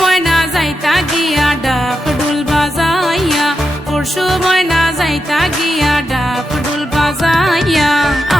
ময়না যাইতা গিয়া, ডাক ডুল বাজাইয়া। পরশু ময়না যাইতা গিয়া, ডাক ডুল বাজাইয়া।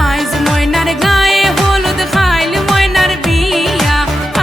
আইজ ময়নার গায়ে হলুদ খাইল ময়নার বিয়া।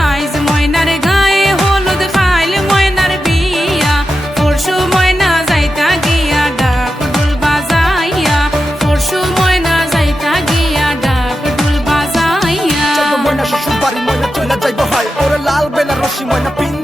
আইজ ময়নার গায়ে হলুদ খাইল ময়নার বিয়া। পরশু ময়না যাইতা গিয়া, ডাক ডুল বাজাইয়া। পরশু ময়না যাইতা গিয়া, ডাক ডুল বাজাইয়া। ময়না শ্বশুর ময়না চলে যাইব হয়। ওরে লাল বেলা রশি ময়না পিন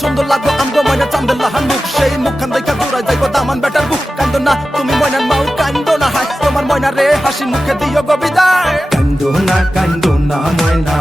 সুন্দর লাগবো আমগো ময়না চান্দুল্লাহ মুখ সেই মুখখান দেখা দূরাই যাইব দামান বেটার বুক। কান্দ না তুমি ময়নার মাও কান্দ না হায় তোমার ময়না রে হাসি মুখে দিও গো বিদায়। কান্দো না কান্দো না ময়না।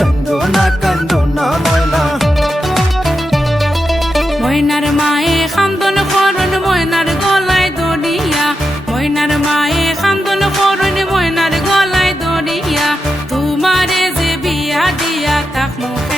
কান্দো না কান্দো না ময়না। ময়নার মায়ে খান্দন করন ময়নার গলায় দড়িয়া। ময়নার মায়ে খান্দন করন ময়নার গলায় দড়িয়া। তোমারে যে বিয়া দিয়া তাক মুখে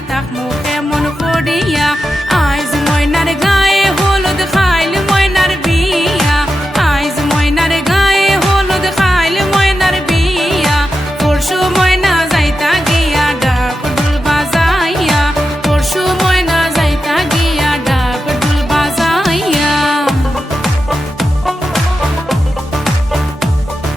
দিয়া তাক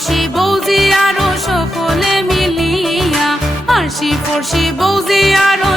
ফরশি বৌজি আরও সকলে মিলিয়া আরশি ফরশি বৌজি আরও